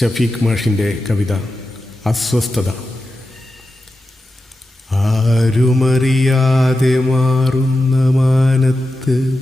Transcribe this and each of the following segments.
ഷഫീഖ് മാഷിന്റെ കവിത അസ്വസ്ഥത. ആരുമറിയാതെ മാറുന്ന മാനത്ത്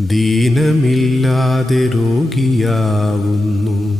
ദീനമില്ലാതെ രോഗിയാവുന്നു.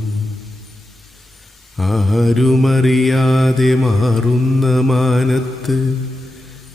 ആരുമറിയാതെ മാറുന്ന മാനത്ത്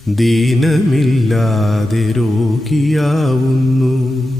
ദീനമില്ലാതെ രോഗിയാവുന്നു.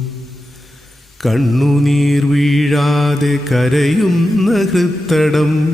കണ്ണുനീർ വീഴാതെ കരയുന്ന ഹൃത്തടം.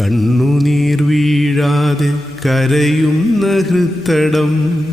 കണ്ണുനീർ വീഴാതെ കരയുന്ന ഹൃത്തടം.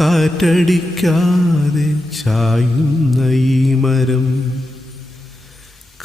കാറ്റടിക്കാതെ ചായുന്ന ഈ മരം.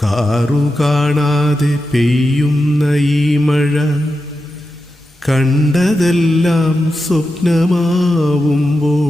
കാറു കാണാതെ പെയ്യുന്ന ഈ മഴ. കണ്ടതെല്ലാം സ്വപ്നമാവുമ്പോൾ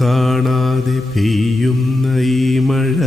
കാണാതെ പെയ്യുന്ന ഈ മഴ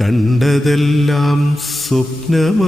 കണ്ടതെല്ലാം സ്വപ്നമാവുമ്പോൾ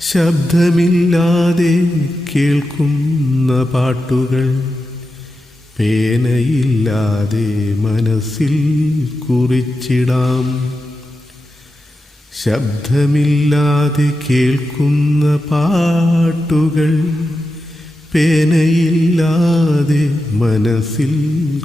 ശബ്ദമില്ലാതെ കേൾക്കുന്ന പാട്ടുകൾ പേനയില്ലാതെ മനസ്സിൽ കുറിച്ചിടാം. ശബ്ദമില്ലാതെ കേൾക്കുന്ന പാട്ടുകൾ പേനയില്ലാതെ മനസ്സിൽ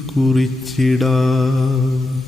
കുറിച്ചിടാം.